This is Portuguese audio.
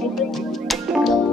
Música